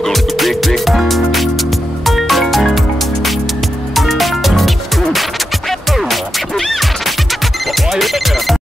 you gonna be big, big.